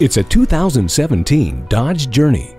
It's a 2017 Dodge Journey.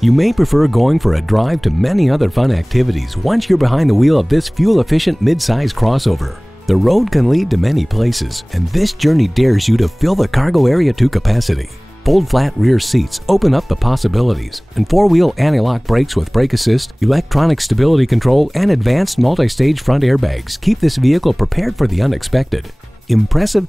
You may prefer going for a drive to many other fun activities once you're behind the wheel of this fuel-efficient midsize crossover. The road can lead to many places, and this Journey dares you to fill the cargo area to capacity. Fold flat rear seats open up the possibilities, and four-wheel anti-lock brakes with brake assist, electronic stability control, and advanced multi-stage front airbags keep this vehicle prepared for the unexpected. Impressive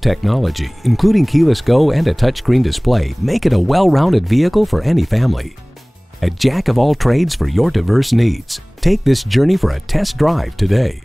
technology, including keyless go and a touchscreen display, make it a well-rounded vehicle for any family. A jack of all trades for your diverse needs. Take this journey for a test drive today.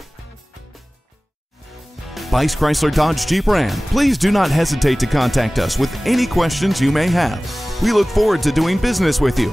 Bice Chrysler Dodge Jeep Ram. Please do not hesitate to contact us with any questions you may have. We look forward to doing business with you.